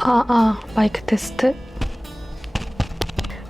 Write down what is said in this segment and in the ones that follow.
아, 아, 마이크 테스트.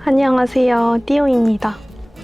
안녕하세요. 띠오입니다.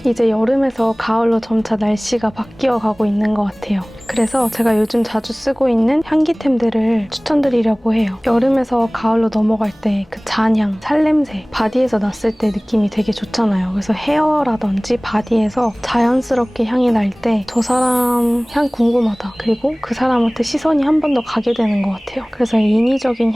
이제 여름에서 가을로 점차 날씨가 바뀌어 가고 있는 것 같아요. 그래서 제가 요즘 자주 쓰고 있는 향기템들을 추천드리려고 해요. 여름에서 가을로 넘어갈 때 그 잔향, 살냄새, 바디에서 났을 때 느낌이 되게 좋잖아요. 그래서 헤어라든지 바디에서 자연스럽게 향이 날 때 저 사람 향 궁금하다. 그리고 그 사람한테 시선이 한 번 더 가게 되는 것 같아요. 그래서 인위적인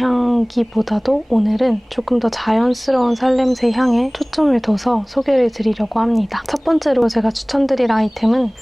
향기보다도 오늘은 조금 더 자연스러운 살냄새 향에 초점을 둬서 소개를 드리려고 합니다. 첫 번째로 제가 추천드릴 아이템은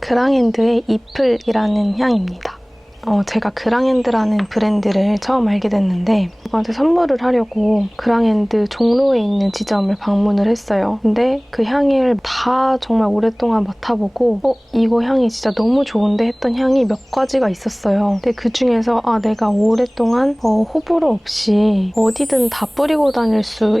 그랑핸드의 이플이라는 향입니다. 어, 제가 그랑핸드라는 브랜드를 처음 알게 됐는데 누구한테 선물을 하려고 그랑핸드 종로에 있는 지점을 방문을 했어요. 근데 그 향을 다 정말 오랫동안 맡아보고 어, 이거 향이 진짜 너무 좋은데 했던 향이 몇 가지가 있었어요. 근데 그 중에서 아, 내가 오랫동안 어, 호불호 없이 어디든 다 뿌리고 다닐 수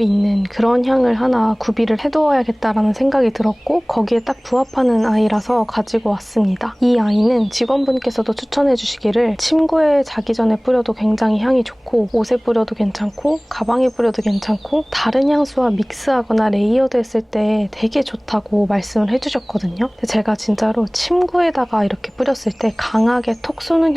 있는 그런 향을 하나 구비를 해두어야겠다라는 생각이 들었고 거기에 딱 부합하는 아이라서 가지고 왔습니다. 이 아이는 직원분께서도 추천해 주시 기를 침구에 자기 전에 뿌려도 굉장히 향이 좋고 옷에 뿌려도 괜찮고 가방에 뿌려도 괜찮고 다른 향수와 믹스하거나 레이어드 했을 때 되게 좋다고 말씀을 해주셨거든요. 제가 진짜로 침구에다가 이렇게 뿌렸을 때 강하게 톡 쏘는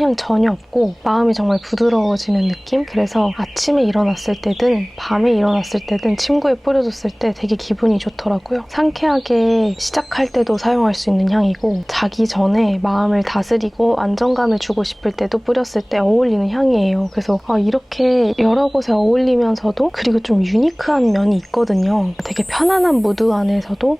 향 전혀 없고 마음이 정말 부드러워지는 느낌? 그래서 아침에 일어났을 때든 밤에 일어났을 때든 침구에 뿌려줬을 때 되게 기분이 좋더라고요. 상쾌하게 시작할 때도 사용할 수 있는 향이고 자기 전에 마음을 다스리고 안정감을 주고 싶을 때도 뿌렸을 때 어울리는 향이에요. 그래서 아, 이렇게 여러 곳에 어울리면서도 그리고 좀 유니크한 면이 있거든요. 되게 편안한 무드 안에서도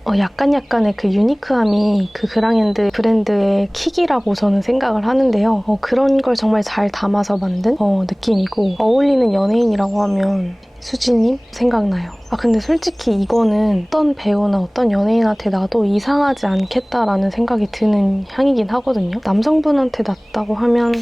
어, 약간 약간의 그 유니크함이 그 그랑핸드 브랜드의 킥이라고 저는 생각을 하는데요. 어, 그런 걸 정말 잘 담아서 만든 어, 느낌이고 어울리는 연예인이라고 하면 수지님 생각나요. 아 근데 솔직히 이거는 어떤 배우나 어떤 연예인한테 나도 이상하지 않겠다라는 생각이 드는 향이긴 하거든요. 남성분한테 낫다고 하면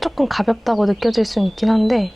조금 가볍다고 느껴질 수는 있긴 한데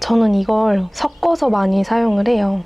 저는 이걸 섞어서 많이 사용을 해요.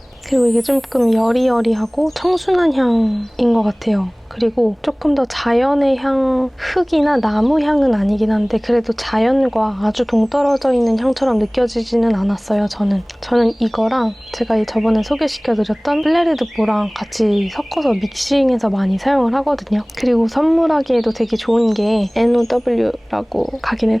그리고 이게 조금 여리여리하고 청순한 향인 것 같아요. 그리고 조금 더 자연의 향, 흙이나 나무 향은 아니긴 한데 그래도 자연과 아주 동떨어져 있는 향처럼 느껴지지는 않았어요, 저는. 저는 이거랑 제가 저번에 소개시켜드렸던 플레르드보랑 같이 섞어서 믹싱해서 많이 사용을 하거든요. 그리고 선물하기에도 되게 좋은 게 NOW라고 각인을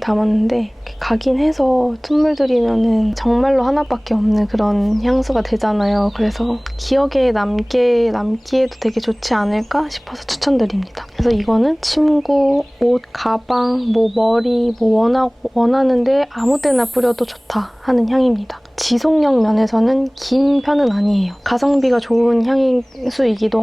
담았는데 각인해서 선물 드리면은 정말로 하나밖에 없는 그런 향수가 되잖아요. 그래서 기억에 남게, 남기에도 되게 좋지 않을까 싶어서 추천드립니다. 그래서 이거는 침구, 옷, 가방, 뭐 머리, 뭐 원하, 원하는데 아무 때나 뿌려도 좋다 하는 향입니다. 지속력 면에서는 긴 편은 아니에요. 가성비가 좋은 향수이기도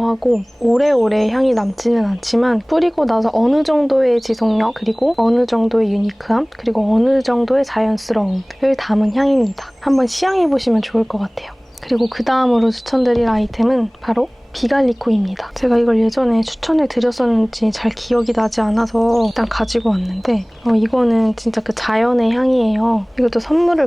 하고 오래오래 향이 남지는 않지만 뿌리고 나서 어느 정도의 지속력 그리고 어느 정도의 유니크함 그리고 어느 정도의 자연스러움을 담은 향입니다. 한번 시향해보시면 좋을 것 같아요. 그리고 그 다음으로 추천드릴 아이템은 바로 비갈리코입니다. 제가 이걸 예전에 추천을 드렸었는지 잘 기억이 나지 않아서 일단 가지고 왔는데 어, 이거는 진짜 그 자연의 향이에요. 이것도 선물을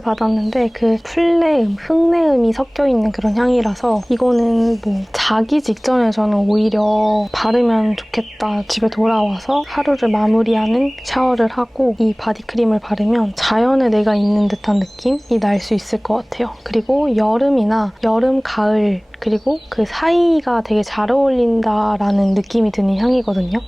받았는데 그 풀내음, 흙내음이 섞여 있는 그런 향이라서 이거는 뭐 자기 직전에 저는 오히려 바르면 좋겠다. 집에 돌아와서 하루를 마무리하는 샤워를 하고 이 바디크림을 바르면 자연에 내가 있는 듯한 느낌이 날 수 있을 것 같아요. 그리고 여름이나 여름, 가을 그리고 그 사이가 되게 잘 어울린다라는 느낌이 드는 향이거든요.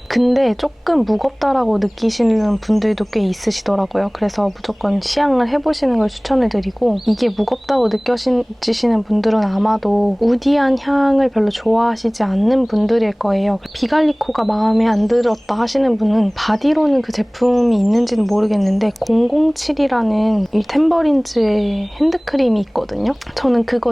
근데 조금 무겁다라고 느끼시는 분들도 꽤 있으시더라고요. 그래서 무조건 시향을 해보시는 걸 추천을 드리고 이게 무겁다고 느껴지시는 분들은 아마도 우디한 향을 별로 좋아하시지 않는 분들일 거예요. 비갈리코가 마음에 안 들었다 하시는 분은 바디로는 그 제품이 있는지는 모르겠는데 007이라는 이 템버린즈의 핸드크림이 있거든요. 저는 그거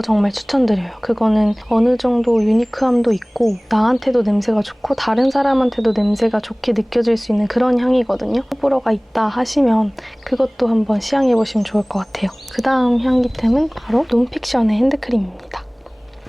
정말 추천드려요. 그거는 어느 정도 유니크함도 있고 나한테도 냄새가 좋고 다른 사람한테도 냄새가 좋게 느껴질 수 있는 그런 향이거든요. 호불호가 있다 하시면 그것도 한번 시향해보시면 좋을 것 같아요. 그 다음 향기템은 바로 논픽션의 핸드크림입니다.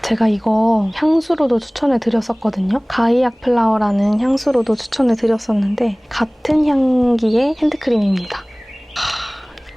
제가 이거 향수로도 추천을 드렸었거든요. 가이악 플라워라는 향수로도 추천을 드렸었는데 같은 향기의 핸드크림입니다.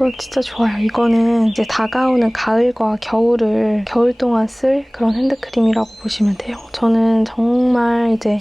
이거 진짜 좋아요. 이거는 이제 다가오는 가을과 겨울을 겨울 동안 쓸 그런 핸드크림이라고 보시면 돼요. 저는 정말 이제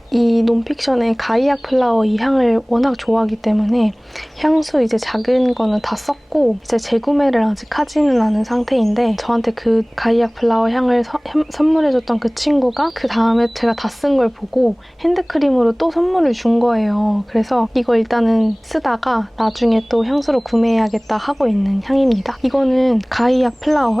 이 논픽션의 가이악 플라워 이 향을 워낙 좋아하기 때문에 향수 이제 작은 거는 다 썼고 이제 재구매를 아직 하지는 않은 상태인데 저한테 그 가이악 플라워 향을 서- 햄- 선물해줬던 그 친구가 그 다음에 제가 다 쓴 걸 보고 핸드크림으로 또 선물을 준 거예요. 그래서 이거 일단은 쓰다가 나중에 또 향수로 구매해야겠다 하고 있는 향입니다. 이거는 가이악 플라워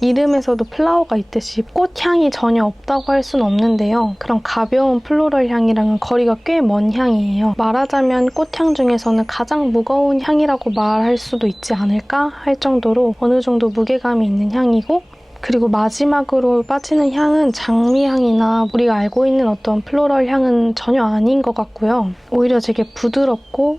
이름에서도 플라워가 있듯이 꽃향이 전혀 없다고 할 수는 없는데요. 그런 가벼운 플로럴 향이랑 은 거리가 꽤 먼 향이에요. 말하자면 꽃향 중에서는 가장 무거운 향이라고 말할 수도 있지 않을까 할 정도로 어느 정도 무게감이 있는 향이고 그리고 마지막으로 빠지는 향은 장미향이나 우리가 알고 있는 어떤 플로럴 향은 전혀 아닌 것 같고요. 오히려 되게 부드럽고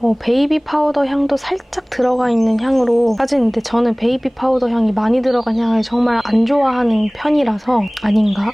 어, 베이비 파우더 향도 살짝 들어가 있는 향으로 빠지는데 저는 베이비 파우더 향이 많이 들어간 향을 정말 안 좋아하는 편이라서 아닌가?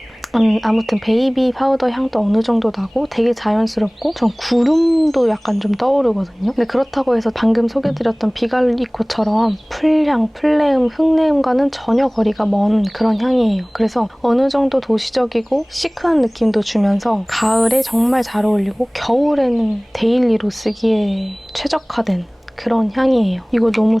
음, 아무튼 베이비 파우더 향도 어느 정도 나고 되게 자연스럽고 전 구름도 약간 좀 떠오르거든요. 근데 그렇다고 해서 방금 소개드렸던 비갈리코처럼 풀향, 플레음, 흙내음과는 전혀 거리가 먼 그런 향이에요. 그래서 어느 정도 도시적이고 시크한 느낌도 주면서 가을에 정말 잘 어울리고 겨울에는 데일리로 쓰기에 최적화된 그런 향이에요. 이거 너무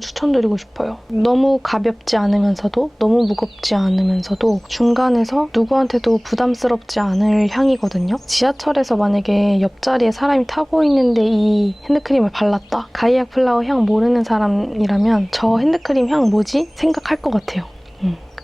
추천드리고 싶어요. 너무 가볍지 않으면서도 너무 무겁지 않으면서도 중간에서 누구한테도 부담스럽지 않을 향이거든요. 지하철에서 만약에 옆자리에 사람이 타고 있는데 이 핸드크림을 발랐다. 가이악 플라워 향 모르는 사람이라면 저 핸드크림 향 뭐지? 생각할 것 같아요.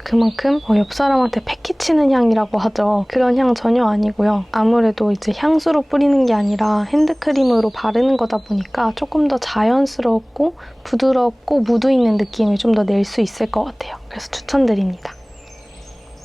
음. 그만큼 어, 옆 사람한테 패키치는 향이라고 하죠. 그런 향 전혀 아니고요. 아무래도 이제 향수로 뿌리는 게 아니라 핸드크림으로 바르는 거다 보니까 조금 더 자연스럽고 부드럽고 무드 있는 느낌을 좀 더 낼 수 있을 것 같아요. 그래서 추천드립니다.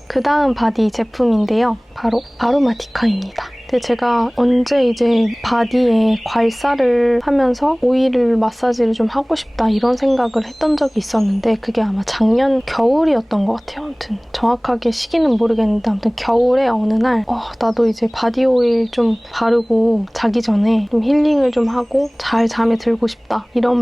그 다음 바디 제품인데요. 바로 아로마티카입니다. 근데 제가 언제 이제 바디에 괄사를 하면서 오일을 마사지를 좀 하고 싶다 이런 생각을 했던 적이 있었는데 그게 아마 작년 겨울이었던 것 같아요. 아무튼 정확하게 시기는 모르겠는데 아무튼 겨울에 어느 날 어, 나도 이제 바디 오일 좀 바르고 자기 전에 좀 힐링을 좀 하고 잘 잠에 들고 싶다 이런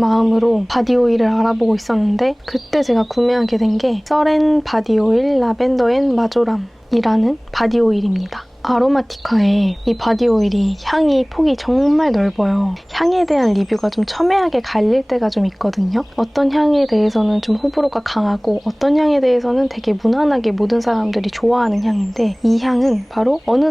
마음으로 바디 오일을 알아보고 있었는데 그때 제가 구매하게 된게 써렌 바디 오일 라벤더 앤 마조람 이라는 바디 오일입니다. 아로마티카의 이 바디 오일이 향이 폭이 정말 넓어요. 향에 대한 리뷰가 좀 첨예하게 갈릴 때가 좀 있거든요. 어떤 향에 대해서는 좀 호불호가 강하고 어떤 향에 대해서는 되게 무난하게 모든 사람들이 좋아하는 향인데 이 향은 바로 어느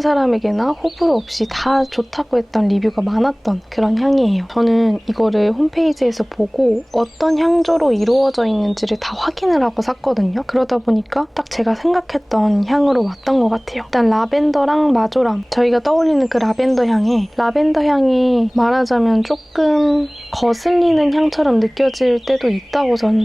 사람에게나 호불호 없이 다 좋다고 했던 리뷰가 많았던 그런 향이에요. 저는 이거를 홈페이지에서 보고 어떤 향조로 이루어져 있는지를 다 확인을 하고 샀거든요. 그러다 보니까 딱 제가 생각했던 향으로 왔던 것 같아요. 일단 라벤더랑 마조람. 저희가 떠올리는 그 라벤더 향에 라벤더 향이 말하자면 조금 거슬리는 향처럼 느껴질 때도 있다고 저는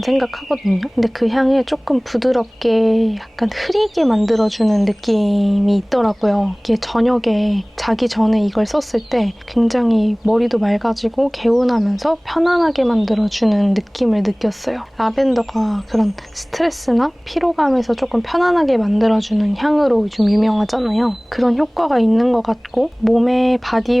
생각하거든요. 근데 그 향에 조금 부드럽게 약간 흐리게 만들어주는 느낌이 있더라고요. 이게 저녁에 자기 전에 이걸 썼을 때 굉장히 머리도 맑아지고 개운하면서 편안하게 만들어주는 느낌을 느꼈어요. 라벤더가 그런 스트레스나 피로감에서 조금 편안하게 만들어주는 향으로 좀 유명하잖아요. 그런 효과가 있는 것 같고 몸에 바디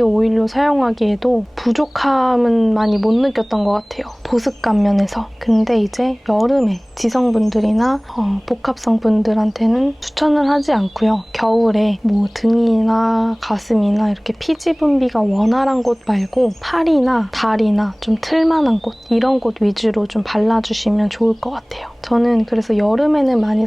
오일로 사용하기에도 부족함은 많이 못 느꼈던 것 같아요. 보습감 면에서. 근데 이제 여름에 지성분들이나 어, 복합성분들한테는 추천을 하지 않고요. 겨울에 뭐 등이나 가슴이나 이렇게 피지 분비가 원활한 곳 말고 팔이나 다리나 좀 틀만한 곳 이런 곳 위주로 좀 발라주시면 좋을 것 같아요. 저는 그래서 여름에는 많이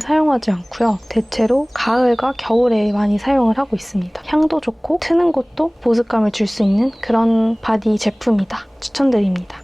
사용하지 않고요. 대체로 가을과 겨울에 많이 사용을 하고 있습니다. 향도 좋고 트는 곳도 보습감을 줄 수 있는 그런 바디 제품이다. 추천드립니다.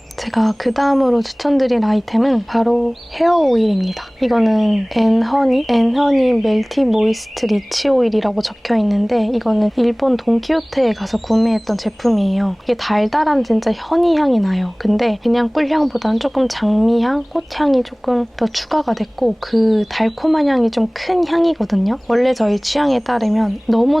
제가 그 다음으로 추천드릴 아이템은 바로 헤어 오일입니다. 이거는 앤허니, 앤허니 멜티 모이스트 리치 오일이라고 적혀 있는데 이거는 일본 돈키호테에 가서 구매했던 제품이에요. 이게 달달한 진짜 허니 향이 나요. 근데 그냥 꿀향보다는 조금 장미향, 꽃향이 조금 더 추가가 됐고 그 달콤한 향이 좀 큰 향이거든요. 원래 저희 취향에 따르면 너무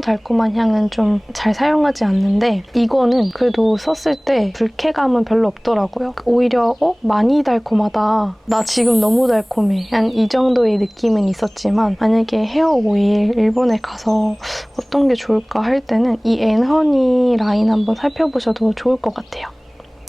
달콤한 향은 좀 잘 사용하지 않는데 이거는 그래도 썼을 때 불쾌감은 별로 없더라고요. 오히려 어? 많이 달콤하다. 나 지금 너무 달콤해. 한 이 정도의 느낌은 있었지만 만약에 헤어 오일 일본에 가서 어떤 게 좋을까 할 때는 이 앤허니 라인 한번 살펴보셔도 좋을 것 같아요.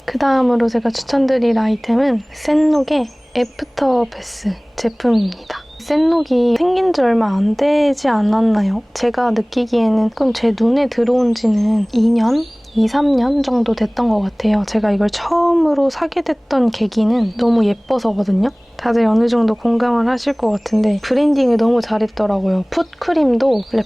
그 다음으로 제가 추천드릴 아이템은 센록의 애프터 베스 제품입니다. 센록이 생긴 지 얼마 안 되지 않았나요? 제가 느끼기에는 그럼 제 눈에 들어온 지는 2년? 2, 3년 정도 됐던 것 같아요. 제가 이걸 처음으로 사게 됐던 계기는 너무 예뻐서거든요. 다들 어느 정도 공감을 하실 것 같은데 브랜딩을 너무 잘했더라고요. 풋크림도 원래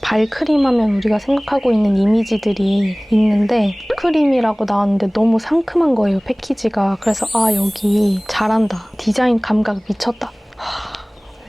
발크림 하면 우리가 생각하고 있는 이미지들이 있는데 풋크림이라고 나왔는데 너무 상큼한 거예요, 패키지가. 그래서 아, 여기 잘한다. 디자인 감각 미쳤다. 하,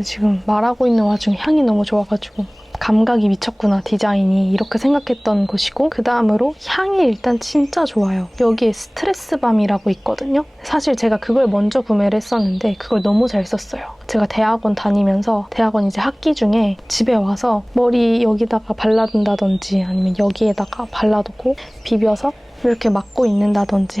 지금 말하고 있는 와중에 향이 너무 좋아가지고 감각이 미쳤구나 디자인이 이렇게 생각했던 곳이고 그 다음으로 향이 일단 진짜 좋아요. 여기에 스트레스 밤이라고 있거든요. 사실 제가 그걸 먼저 구매를 했었는데 그걸 너무 잘 썼어요. 제가 대학원 다니면서 대학원 이제 학기 중에 집에 와서 머리 여기다가 발라둔다든지 아니면 여기에다가 발라두고 비벼서 이렇게 맡고 있는다든지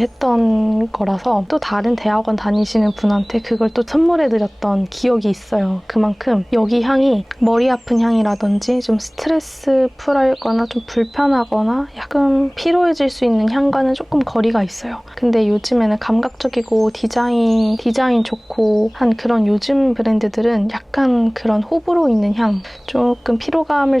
했던 거라서 또 다른 대학원 다니시는 분한테 그걸 또 선물해드렸던 기억이 있어요. 그만큼 여기 향이 머리 아픈 향이라든지 좀 스트레스 풀거나 좀 불편하거나 약간 피로해질 수 있는 향과는 조금 거리가 있어요. 근데 요즘에는 감각적이고 디자인, 디자인 좋고 한 그런 요즘 브랜드들은 약간 그런 호불호 있는 향, 조금 피로감을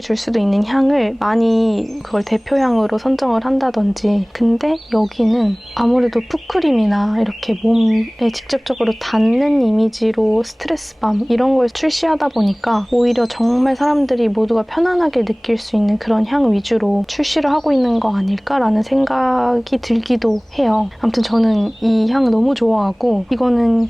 줄 수도 있는 향을 많이 그걸 대표향으로 선정을 한다든지 근데 여기는 아무래도 푸크림이나 이렇게 몸에 직접적으로 닿는 이미지로 스트레스밤 이런 걸 출시하다 보니까 오히려 정말 사람들이 모두가 편안하게 느낄 수 있는 그런 향 위주로 출시를 하고 있는 거 아닐까라는 생각이 들기도 해요. 아무튼 저는 이 향 너무 좋아하고 이거는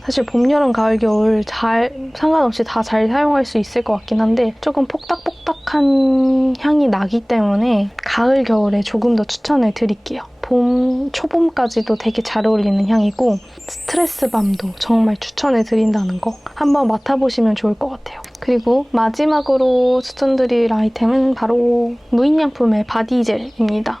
사실 봄, 여름, 가을, 겨울 잘 상관없이 다 잘 사용할 수 있을 것 같긴 한데 조금 폭닥폭닥한 향이 나기 때문에 가을, 겨울에 조금 더 추천을 드릴게요. 봄, 초봄까지도 되게 잘 어울리는 향이고 스트레스 밤도 정말 추천해 드린다는 거 한번 맡아보시면 좋을 것 같아요. 그리고 마지막으로 추천드릴 아이템은 바로 무인양품의 바디젤입니다.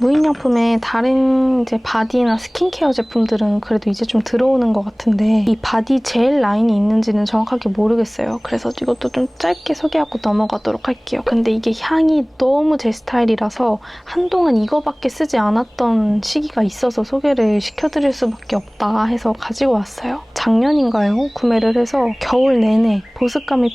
무인양품에 다른 이제 바디나 스킨케어 제품들은 그래도 이제 좀 들어오는 것 같은데 이 바디 젤 라인이 있는지는 정확하게 모르겠어요. 그래서 이것도 좀 짧게 소개하고 넘어가도록 할게요. 근데 이게 향이 너무 제 스타일이라서 한동안 이거밖에 쓰지 않았던 시기가 있어서 소개를 시켜드릴 수밖에 없다 해서 가지고 왔어요. 작년인가요? 구매를 해서 겨울 내내 보습감이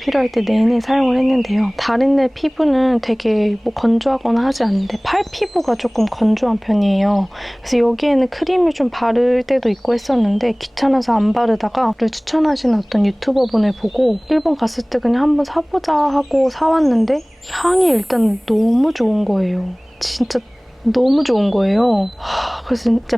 필요할 때 내내 사용을 했는데요. 다른 내 피부는 되게 뭐 건조하거나 하지 않는데 팔 피부가 조금 건조한 편이에요. 그래서 여기에는 크림을 좀 바를 때도 있고 했었는데 귀찮아서 안 바르다가 를 추천하시는 어떤 유튜버 분을 보고 일본 갔을 때 그냥 한번 사보자 하고 사왔는데 향이 일단 너무 좋은 거예요. 진짜 너무 좋은 거예요. 하, 그래서 진짜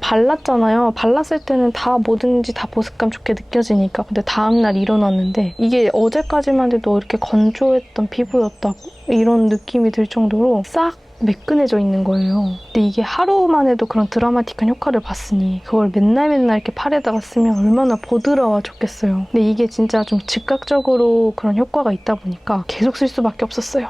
발랐잖아요. 발랐을 때는 다 뭐든지 다 보습감 좋게 느껴지니까. 근데 다음날 일어났는데 이게 어제까지만 해도 이렇게 건조했던 피부였다고? 이런 느낌이 들 정도로 싹 매끈해져 있는 거예요. 근데 이게 하루만 해도 그런 드라마틱한 효과를 봤으니 그걸 맨날 맨날 이렇게 팔에다가 쓰면 얼마나 보드라워 좋겠어요. 근데 이게 진짜 좀 즉각적으로 그런 효과가 있다 보니까 계속 쓸 수밖에 없었어요.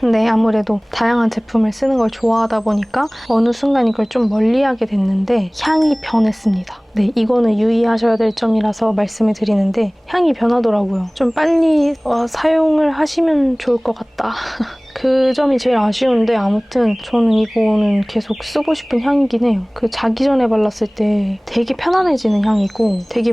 근데 아무래도 다양한 제품을 쓰는 걸 좋아하다 보니까 어느 순간 이걸 좀 멀리하게 됐는데 향이 변했습니다. 네, 이거는 유의하셔야 될 점이라서 말씀을 드리는데 향이 변하더라고요. 좀 빨리 어, 사용을 하시면 좋을 것 같다. 그 점이 제일 아쉬운데 아무튼 저는 이거는 계속 쓰고 싶은 향이긴 해요. 그 자기 전에 발랐을 때 되게 편안해지는 향이고 되게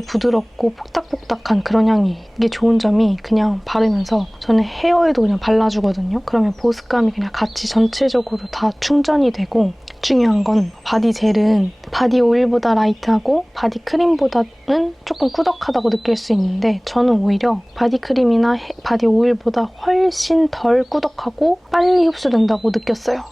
부드럽고 폭닥폭닥한 그런 향이 이게 좋은 점이 그냥 바르면서 저는 헤어에도 그냥 발라주거든요. 그러면 보습감이 그냥 같이 전체적으로 다 충전이 되고 중요한 건 바디 젤은 바디 오일보다 라이트하고 바디 크림보다는 조금 꾸덕하다고 느낄 수 있는데 저는 오히려 바디 크림이나 해- 바디 오일보다 훨씬 덜 꾸덕하고 빨리 흡수된다고 느꼈어요.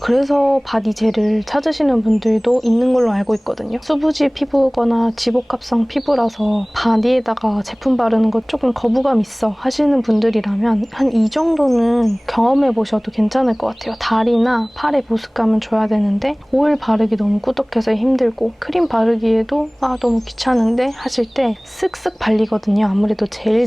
그래서 바디 젤을 찾으시는 분들도 있는 걸로 알고 있거든요. 수부지 피부거나 지복합성 피부라서 바디에다가 제품 바르는 거 조금 거부감 있어 하시는 분들이라면 한 이 정도는 경험해 보셔도 괜찮을 것 같아요. 다리나 팔에 보습감은 줘야 되는데 오일 바르기 너무 꾸덕해서 힘들고 크림 바르기에도 아 너무 귀찮은데 하실 때 쓱쓱 발리거든요. 아무래도 젤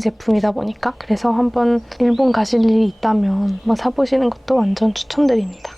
제품이다 보니까 그래서 한번 일본 가실 일이 있다면 한번 사보시는 것도 완전 추천드립니다.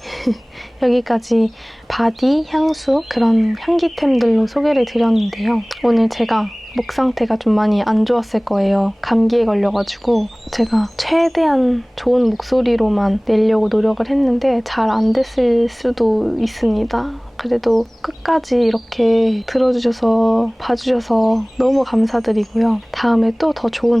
여기까지 바디, 향수 그런 향기템들로 소개를 드렸는데요. 오늘 제가 목 상태가 좀 많이 안 좋았을 거예요. 감기에 걸려가지고 제가 최대한 좋은 목소리로만 내려고 노력을 했는데 잘 안 됐을 수도 있습니다. 그래도 끝까지 이렇게 들어주셔서 봐주셔서 너무 감사드리고요. 다음에 또 더 좋은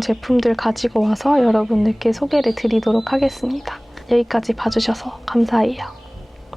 제품들 가지고 와서 여러분들께 소개를 드리도록 하겠습니다. 여기까지 봐주셔서 감사해요.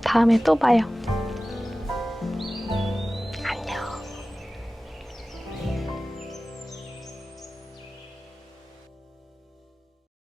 다음에 또 봐요.